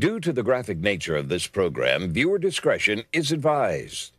Due to the graphic nature of this program, viewer discretion is advised.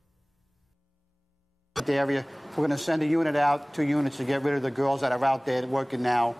The area, we're going to send a unit out, two units to get rid of the girls that are out there working now,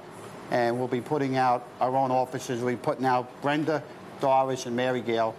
and we'll be putting out our own officers. We'll be putting out Brenda, Doris, and Mary Gale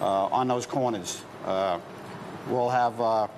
uh, on those corners. Uh, we'll have uh,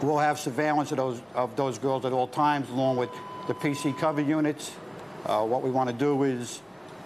we'll have surveillance of those of those girls at all times, along with the PC cover units. Uh, what we want to do is,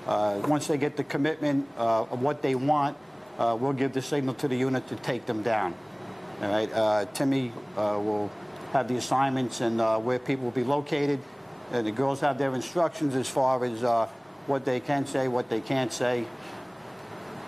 once they get the commitment uh, of what they want, uh, we'll give the signal to the unit to take them down. All right, uh, Timmy uh, will have the assignments and uh, where people will be located. And the girls have their instructions as far as uh, what they can say, what they can't say.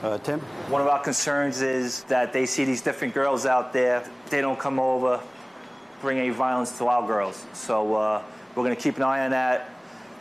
Uh, Tim? One of our concerns is that they see these different girls out there. They don't come over, bring any violence to our girls. So uh, we're going to keep an eye on that.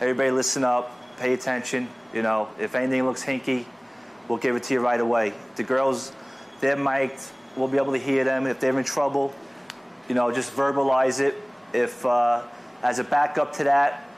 Everybody listen up, pay attention. You know, if anything looks hinky, we'll give it to you right away. The girls, they're mic'd. We'll be able to hear them. If they're in trouble, you know, just verbalize it. If, uh, as a backup to that,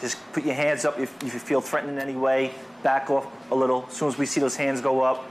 just put your hands up if, if you feel threatened in any way. Back off a little. As soon as we see those hands go up,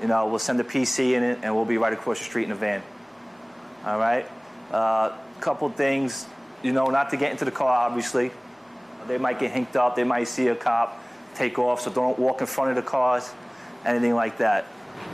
you know, we'll send a PC in it and we'll be right across the street in a van. All right? A uh, couple things, you know, not to get into the car, obviously. They might get hinked up. They might see a cop take off, so don't walk in front of the cars, anything like that.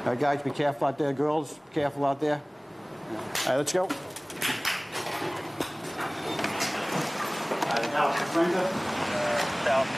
All right, guys, be careful out there. Girls, be careful out there. All right, let's go. Brenda? South,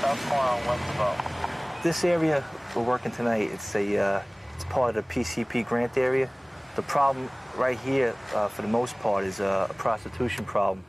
south corner on West This area we're working tonight, it's a uh, it's part of the PCP grant area. The problem right here, uh, for the most part, is uh, a prostitution problem.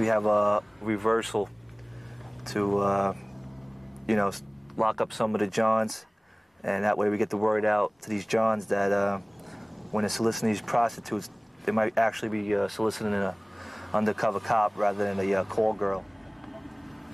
We have a reversal to, uh, you know, lock up some of the Johns, and that way we get the word out to these Johns that uh, when they're soliciting these prostitutes, they might actually be uh, soliciting an undercover cop rather than a uh, call girl.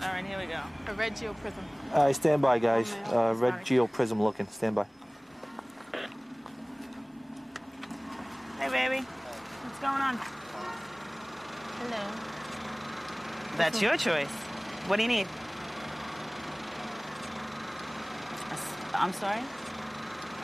All right, here we go. A red geo prism. All right, stand by, guys. Oh, Uh, red sorry. geo prism looking. Stand by. Hey, baby. What's going on? Hello. That's your choice. What do you need? I'm sorry?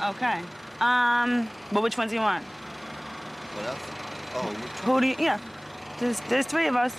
Okay. Um, but which ones do you want? What else? Oh, Who do you, yeah. There's, there's three of us.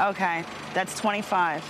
Okay, that's 25.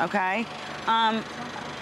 Okay? Um,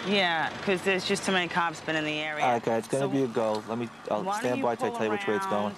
yeah, because there's just too many cops been in the area. All right, guys. It's gonna So be a go. Let me. I'll stand by till I tell you which way it's going.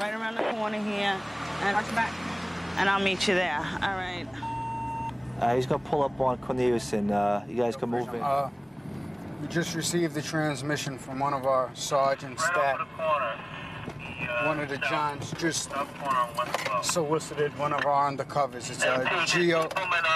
Right around the corner here. And, and I'll meet you there. All right. Uh, he's gonna pull up on Cornelius, and uh, you guys can move in. Uh, we just received the transmission from one of our sergeants that one of the Johns just solicited one of our undercovers. It's a Geo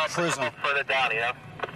Prism. Further down, yeah?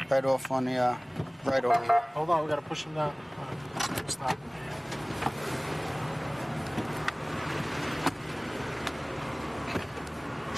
Right off on the, uh, right over here. Hold on, we gotta push him down. Stop.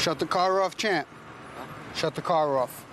Shut the car off, champ. Shut the car off.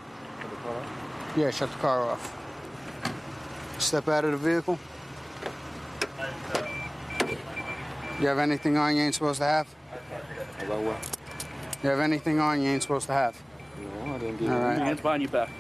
Yeah, shut the car off. Step out of the vehicle. You have anything on you ain't supposed to have? About what? You have anything on you ain't supposed to have? No, I didn't do All right. Hands behind your back.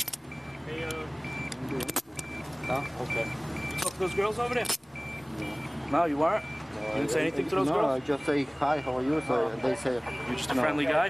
Huh? Okay. You talk to those girls over there? No, you weren't? You didn't say anything to those no, girls? I just say hi, how are you? So they say You're just a no. friendly guy?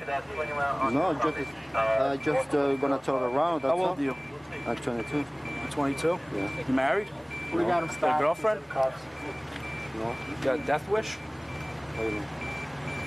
no, just uh, just uh, gonna turn around. That's How old all. are you? I'm 22. You're 22? Yeah. You married? We got him You got a girlfriend? No, You got a death wish? I don't.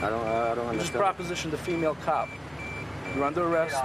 I don't. I don't You just propositioned a female cop. You're under arrest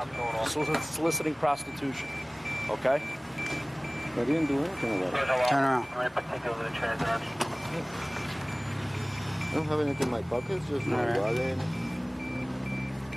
soliciting prostitution. Okay? I didn't do anything about it. Turn around. I don't have anything in my pockets. Just my All right. wallet.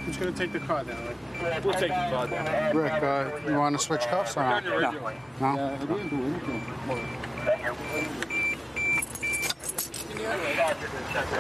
Who's gonna take the car down? We'll take the car down. Rick, uh, you want to switch cuffs or not? No. No? Yeah, I didn't do anything.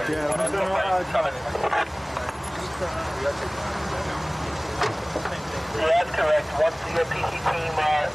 Yeah, who's gonna, uh, Yeah, that's correct. Once your PC team uh,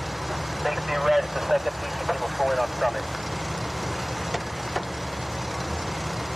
makes the arrest, the second PC team will pull in on Summit.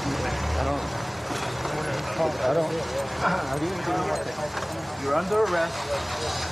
I don't. I don't. I You're under arrest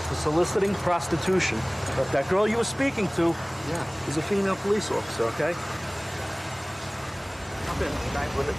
for soliciting prostitution. But that girl you were speaking to Yeah. is a female police officer, okay?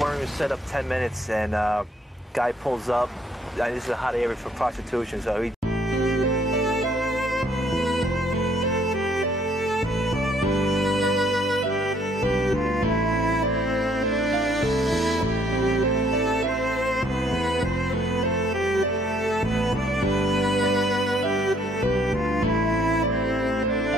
We're to set up 10 minutes, and uh, guy pulls up. This is a hot area for prostitution, so he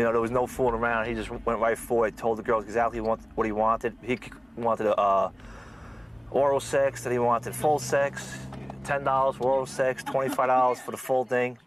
you know, there was no fooling around. He just went right for it, told the girls exactly what, what he wanted. He wanted uh, oral sex, that he wanted full sex, $10 for oral sex, $25 for the full thing.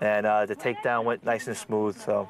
And uh, the takedown went nice and smooth, so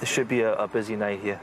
it should be a, a busy night here.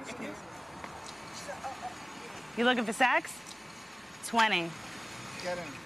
You looking for sex? 20. Get in.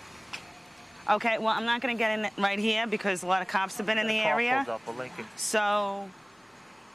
Okay, well, I'm not gonna get in right here because a lot of cops have been in the area. Car up, a Lincoln. So,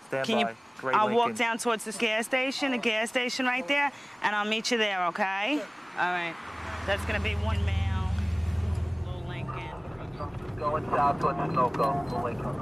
Stand can you, by. Gray I'll walk down towards this gas station, the gas station right there, and I'll meet you there, okay? All right. That's gonna be one male, little Lincoln. Going south towards Sunoco, Lincoln.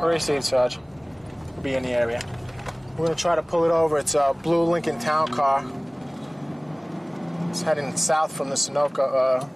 Received, Sarge. Be in the area. We're gonna try to pull it over. It's a blue Lincoln Town car. It's heading south from the Sunoco, uh,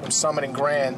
from Summit and Grand.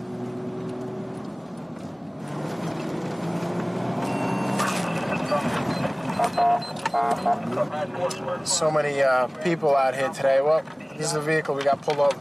So many uh, people out here today. Well, this is the vehicle we got pulled over.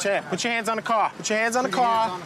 Chair, put your hands on the car. Put your hands on the car.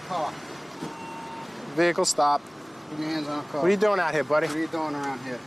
Vehicle stop. Put your hands on the car. What are you doing out here, buddy? What are you doing around here?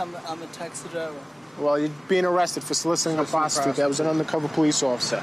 I'm, I'm a taxi driver. Well, you're being arrested for soliciting a prostitute. That was an undercover police officer.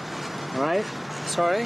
All right? Sorry?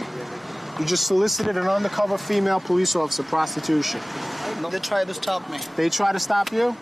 You just solicited an undercover female police officer prostitution. They tried to stop me. They try to stop you?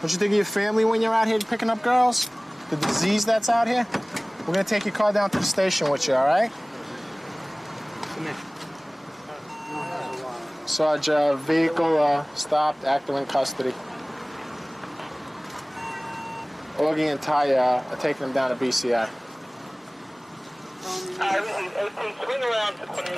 Don't you think of your family when you're out here picking up girls? The disease that's out here? We're gonna take your car down to the station with you, all right? Come Sarge, uh, vehicle uh, stopped, actor in custody. Augie and Ty uh, are taking them down to BCI.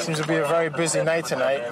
Seems to be a very busy night tonight.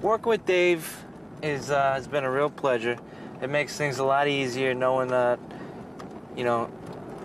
Working with Dave is uh, has been a real pleasure. It makes things a lot easier knowing that, you know,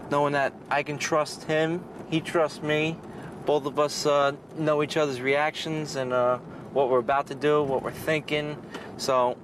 knowing that I can trust him, he trusts me. Both of us uh, know each other's reactions and uh, what we're about to do, what we're thinking. So,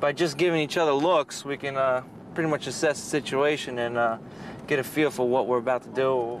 by just giving each other looks, we can uh, pretty much assess the situation and uh, get a feel for what we're about to do.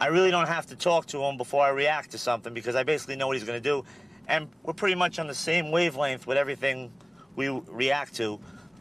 I really don't have to talk to him before I react to something because I basically know what he's going to do. And we're pretty much on the same wavelength with everything we react to,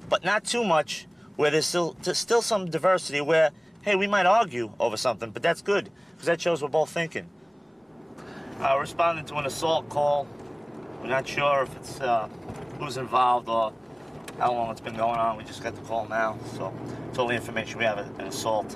but not too much where there's still, there's still some diversity where, hey, we might argue over something, but that's good because that shows we're both thinking. Uh, responding to an assault call. We're not sure if it's uh, who's involved or how long it's been going on. We just got the call now, so it's all the information we have. An assault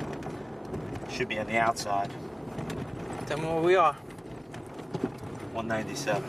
should be on the outside. Tell me where we are. 197.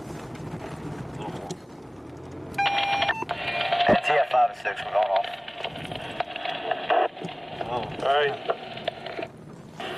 NTF 5 and 6, we're going off. All right.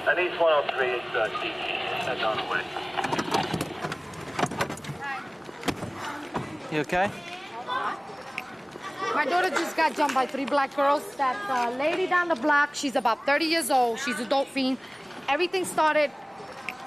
I need 103 is uh, DT. That's on the way. You okay? My daughter just got jumped by three black girls. That uh, lady down the block, she's about 30 years old. She's a dope fiend. Everything started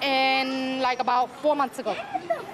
in like about four months ago.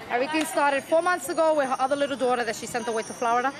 Everything started four months ago with her other little daughter that she sent away to Florida.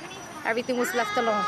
Everything was left alone.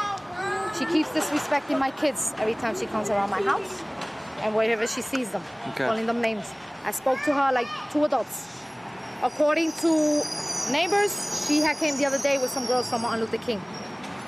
She keeps disrespecting my kids every time she comes around my house and wherever she sees them, Okay. calling them names. I spoke to her like two adults. According to neighbors, she had came the other day with some girls from Martin Luther King.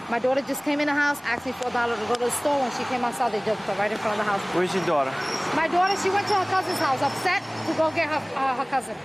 My daughter just came in the house, asked me for a dollar to go to the store. When she came outside, they jumped her right in front of the house. Where's your daughter? My daughter, she went to her cousin's house, upset to go get her, uh, her cousin.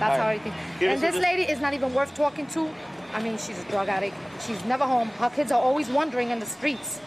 That's All how right. everything. Give And this lady is not even worth talking to. I mean, she's a drug addict. She's never home. Her kids are always wandering in the streets.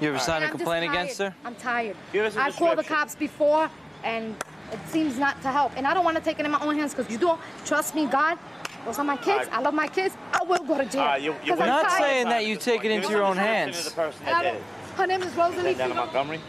You ever signed a And I'm just complaint against her? I'm tired. Give us a I've called the cops before, and it seems not to help. And I don't want to take it in my own hands because you don't trust me, God. Those are my kids. I love my kids. I will go to jail. All right, you- you 'Cause I'm Not tired. saying that you take it into your own hands. The person And I that did don't- it. Her name is Rosalie. Is down in Montgomery?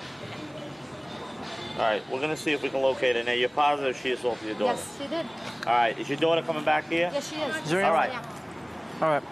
All right, we're gonna see if we can locate her. Now, you're positive she assaulted your daughter? Yes, she did. All right, is your daughter coming back here? Yes, she is. Is there All right. All right.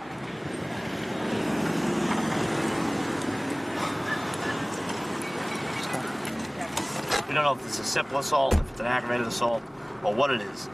We don't know if it's a simple assault, if it's an aggravated assault, or what it is.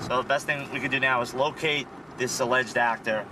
So the best thing we can do now is locate this alleged actor,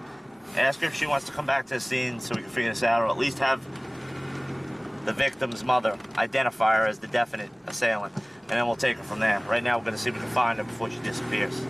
ask her if she wants to come back to the scene so we can figure this out, or at least have the victim's mother identify her as the definite assailant, and then we'll take her from there. Right now, we're going to see if we can find her before she disappears.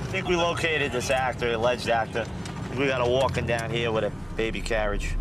I think we located this actor, alleged actor. We got a walking down here with a baby carriage.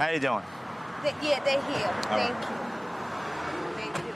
How you doing? They, yeah, they're here. All Thank right. you. Thank you.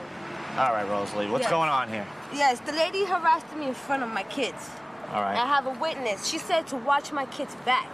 All right, Rosalie, what's Yes. going on here? Yes, the lady harassed me in front of my kids. All right. I have a witness. She said to watch my kids back.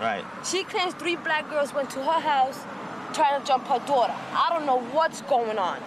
Right. She claims three black girls went to her house trying to jump her daughter. I don't know what's going on.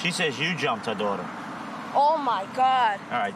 She says you jumped her daughter. Oh my God. All right.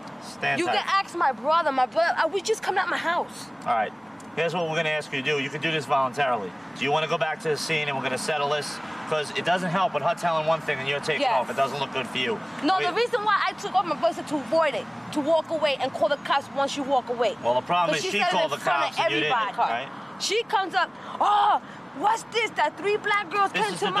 Stand you tight. can ask my brother. My brother, uh, I was just coming out my house. All right. Here's what we're going to ask you to do. You can do this voluntarily. Do you want to go back to the scene and we're going to settle this? Because it doesn't help with her telling one thing and you're taking Yes. off. It doesn't look good for you. No, We- the reason why I took off my brother to avoid it, to walk away and call the cops once you walk away. Well, the problem is she it called the cops and you didn't, everybody. right? She comes up, oh, what's this? That three black girls This came to my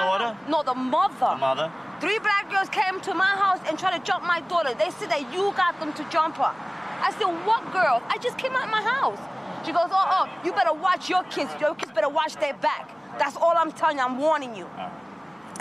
daughter? house. No, the mother. The mother? Three black girls came to my house and tried to jump my daughter. They said that you got them to jump her. I said, what girls? I just came out of my house. She goes, oh, oh, you better watch your kids. Your kids better watch their back. That's all I'm telling you. I'm warning you.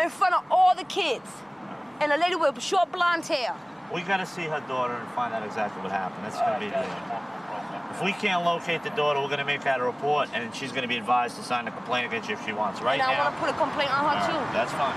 In front of all the kids. And a lady with short blonde hair. We got to see her daughter and find out exactly what happened. That's going to be the. If we can't locate the daughter, we're going to make that a report, and she's going to be advised to sign a complaint against you if she wants. Right and I now. want to put a complaint on her, All too. that's fine.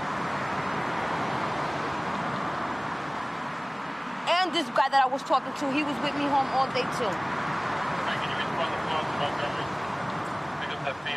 And this guy that I was talking to, he was with me home all day, too.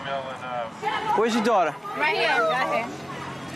Uh, Where's your daughter? Right here.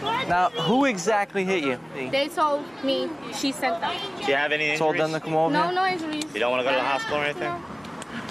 Right Now, who exactly hit you? They told me she sent them. Do you have any injuries? Told them to come over No, here? no injuries. You don't want to go to the hospital or anything?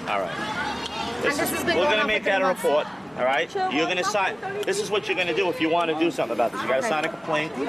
All right. This this is, we're going going to make that a three months. report. All right. You're going to sign. This is what you're going to do if you want to do something about this. You got to sign a complaint and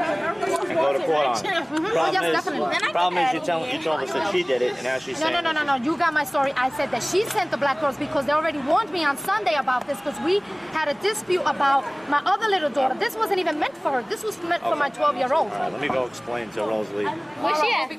go to court on it. Mhm. Problem is, problem is you tell you told us that she did it, and now she's No, saying no, no, no, no. You got my story. I said that she sent the black girls because they already warned me on Sunday about this because we had a dispute about my other little daughter. This wasn't even meant for her. This was meant for my 12 year old. All right. Let me go explain to Rosalie. Where's she at?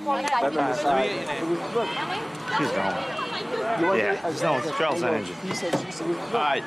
She's gone. Yeah, no, it's Charles Energy. All right,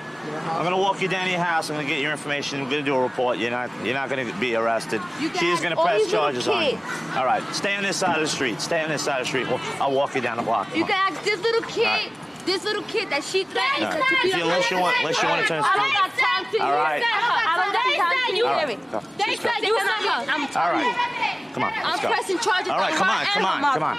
I'm gonna walk you down to your house. I'm gonna get your information. I'm gonna do a report. You're not, you're not gonna be arrested. You She's gonna press charges on you. All right, stay on this side of the street. Stay on this side of the street. I'll walk you down the block. You can ask this little kid, this little kid that she threatened All to right. be If you- unless you want- unless you want to turn- I don't got time to All you. right. I don't got time to you. All hear right, me? go. They Just go. said you sent her. I'm All telling right, you. come on. I'm pressing charges All right, on come on, come on, come on.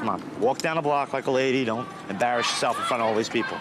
Come on, walk down the block like a lady. Don't embarrass yourself in front of all these people.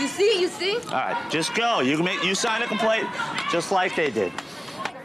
You see, you see? All right, just go. You can make, you sign a complaint, just like they did.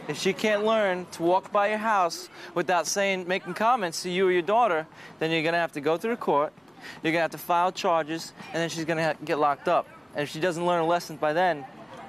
If she can't learn to walk by your house without saying, making comments to you or your daughter, then you're gonna have to go to the court. You're gonna have to file charges, and then she's gonna ha- get locked up. And if she doesn't learn a lesson by then,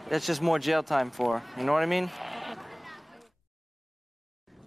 that's just more jail time for her. You know what I mean?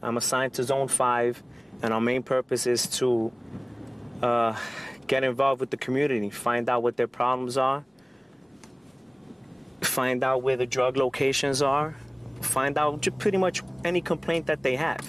I'm assigned to Zone 5, and our main purpose is to uh, get involved with the community, find out what their problems are, find out where the drug locations are, find out pretty much any complaint that they have.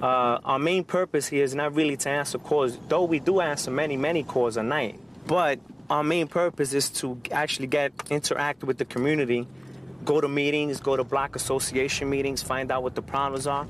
Uh, our main purpose here is not really to answer calls, though we do answer many, many calls a night. But our main purpose is to actually get interact with the community, go to meetings, go to block association meetings, find out what the problems are.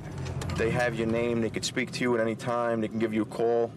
They have your name. They could speak to you at any time. They can give you a call.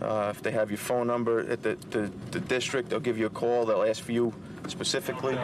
Uh, if they have your phone number at the, the, the district, they'll give you a call. They'll ask for you specifically.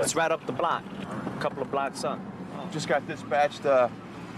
It's right up the block, a couple of blocks up. Just got dispatched uh,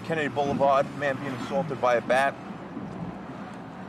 Kennedy Boulevard. Man being assaulted by a bat.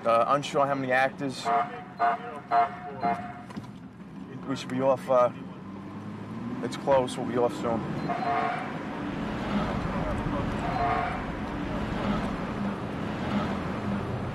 Uh, unsure how many actors. We should be off. Uh, it's close. We'll be off soon.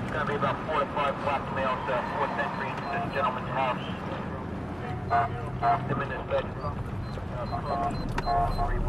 It's gonna be about four to five black males, uh, fourth entry into this gentleman's house. Them in this bed.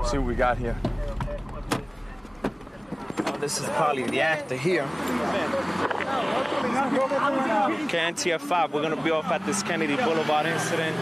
See what we got here. Oh, this is probably the actor here. KNTF 5, we're gonna be off at this Kennedy Boulevard incident.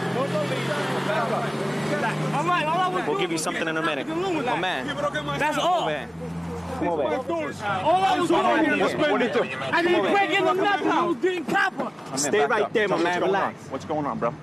We'll give you something in a minute. My man. That's all. over here. Come over. All I was doing here was What did you do? I didn't break in the meth house. I was getting copper. Stay right there, my man. What's going on? Relax. What's going on, bro?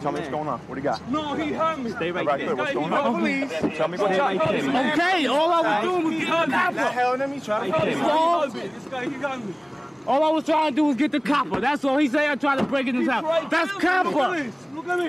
Tell me what's going on. What do you got? No, he hurt me. Stay right Right there. there. What's going on? police. Tell me what's Stay right there, man. Okay, all I was doing was getting the copper. hell me. Try That's all. This guy, he got me. All I was trying to do was get the copper. That's all. He said I tried to break in his house. That's copper. Look at me.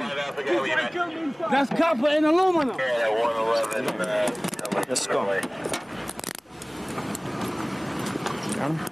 That's copper and aluminum. Let's go.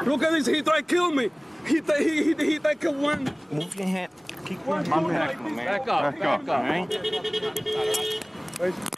Look at this. He tried to kill me. He th- he he he tried to kill one. Move your hand. Keep your One hand back, like man. Back up. Back Back up. up. All right?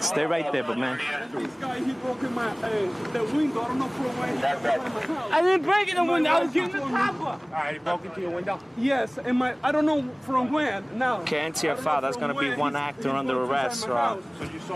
Stay right there, but man. This guy, he broke my uh, the window. I don't know from where. I didn't break it the window. I was getting the copper. All right, he broke into your window. Yes, and my I don't know from where. Now. can't KNTF 5, that's gonna be one actor under arrest. Uh,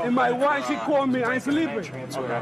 And my wife, she called me. I'm sleeping.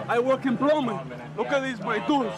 I work in plumbing. Look at these, my tools.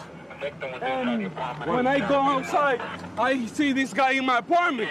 And when I go outside, I see this guy in my apartment.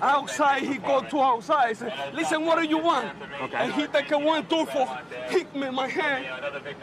Outside, he go to outside. I say, listen, what do you want? Okay. And he take a one for hit me in my hand.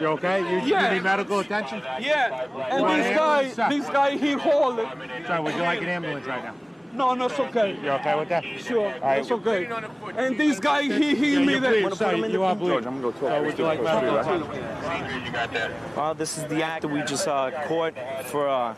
You okay? You, Yeah. you need medical attention? Yeah. And this guy, this guy, he hold it. Sorry, would you like an ambulance right now? No, no, it's okay. You're okay with that? Sure, right. it's okay. And this guy, he hit Yeah, me there. bleeding. Sorry, you are bleeding. I'm gonna go So talk. would you like medical attention? well, this is the actor we just uh, caught for uh,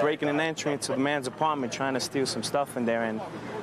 breaking an entry into the man's apartment, trying to steal some stuff in there. And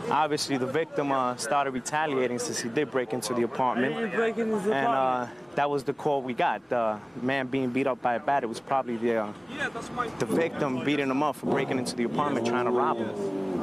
obviously, the victim uh, started retaliating since he did break into the apartment. breaking his And uh, that was the call we got. The man being beat up by a bat. It was probably the uh, Yeah, that's my the victim beating him up for breaking into the apartment, trying to rob him.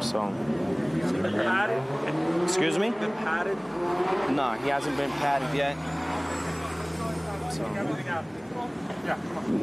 So, Patted? excuse me? Been patted? No, he hasn't been patted yet. So.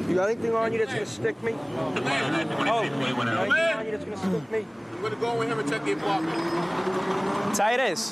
You got anything on you that's gonna stick me? Oh, you got anything on you that's gonna stick me? I'm gonna go with him and check the apartment. Titus,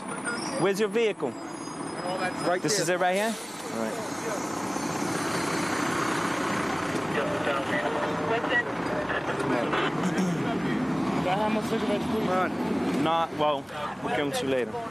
where's your vehicle? Right This there. is it right here? All right. Do I have my cigarettes, please? Well, we'll come to you later. All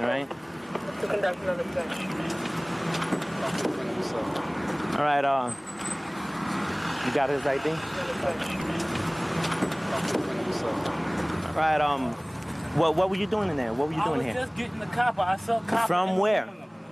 right? To conduct another search. All right, uh, you got his ID? All right, um, what, what were you doing in there? What were you I doing was here? just getting the copper. I saw copper. From where?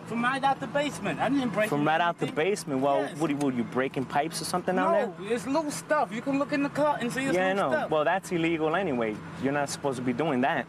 From right out the basement. I didn't break From right out the basement. Well, what, are you, what, are you breaking pipes or something down there? No, it's little stuff. You can look in the car and see it's Yeah, I little know. stuff. Well, that's illegal anyway. You're not supposed to be doing that.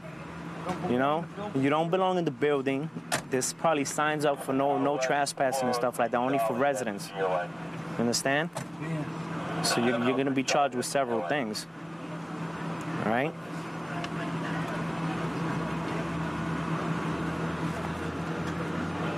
You know, you don't belong in the building. There's probably signs up for no no trespassing and stuff like that, only for residents. You understand? Yeah. So you're, you're gonna be charged with several things. All right?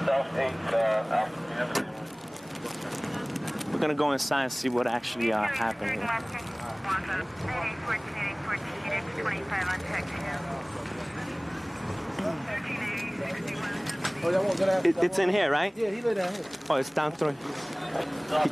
South 8, uh, Alpha. We're gonna go inside and see what actually uh, happened here. It, it's in here, right? Yeah, he lay down here. Oh, it's down through.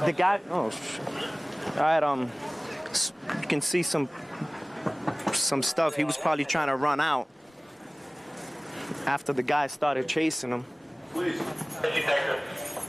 The guy. Oh, sh- all right. Um, you can see some some stuff. He was probably trying to run out after the guy started chasing him.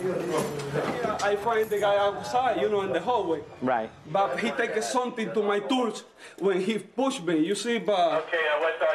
Yeah, I find the guy outside, you know, in the hallway. Right. But he take something to my tools when he push me. You see, but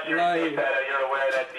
like,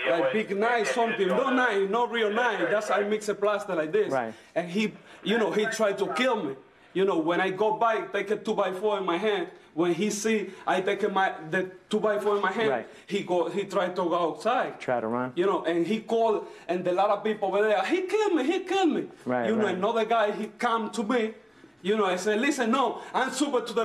like big knife, something, no knife, no real knife. That's I mix a plaster like this. Right. And he, you know, he tried to kill me. You know, when I go by, take a two by four in my hand. When he see I take my the two by four in my hand, Right. he go, he tried to go outside. Try to run. You know, and he called, and a lot of people over there, he killed me, he killed me. Right, you know, right. another guy, he come to me. You know, I said, listen, no, I'm super to the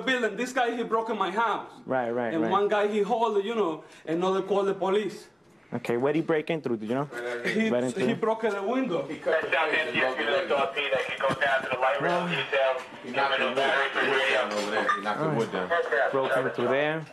building. This guy, he broke in my house. Right, right, And right. one guy, he hold, you know, another call the police. Okay, where'd he break in through? Do you know? He, Right into he broke the window. Down to the lift off P that can go down to the light rail detail. Give me the battery for radio. over there. He knocked the wood down. Broke in through there.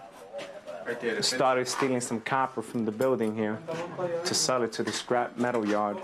Right there. Started stealing some copper from the building here to sell it to the scrap metal yard.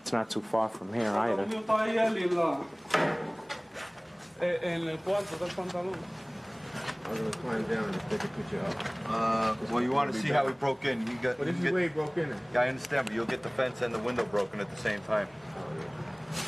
It's not too far from here either. Yo estaba ahí él en la- en el cuarto del pantalón. I'm gonna climb down and take a picture of. Uh, well, you want to see how he broke in. He got. But this is get- where he broke in. Yeah, I understand, but you'll get the fence and the window broken at the same time.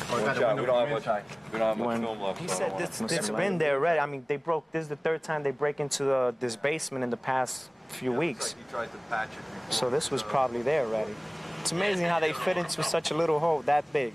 Oh, Watch got out, we don't have much. We don't have much film left. He so said don't this, it's been there already. I mean, they broke. This is the third time they break into uh, this basement in the past few weeks. He tried to patch it. So this was probably there already. It's amazing how they fit into such a little hole that big.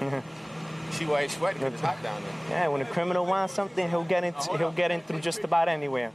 See why he's sweating? It's hot down there. Yeah, when a criminal wants something, he'll get in. He'll get in through just about anywhere.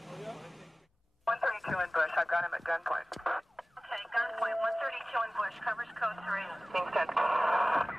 132 in Bush. I've got him at gunpoint. Okay, gunpoint 132 in Bush. Covers code 3. Thanks, 10.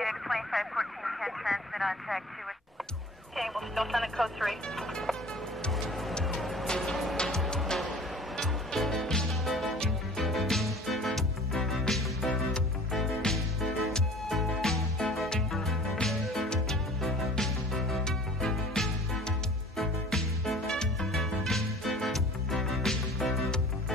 Phoenix 2514 can transmit on tag 2. Okay, we'll still send it code 3.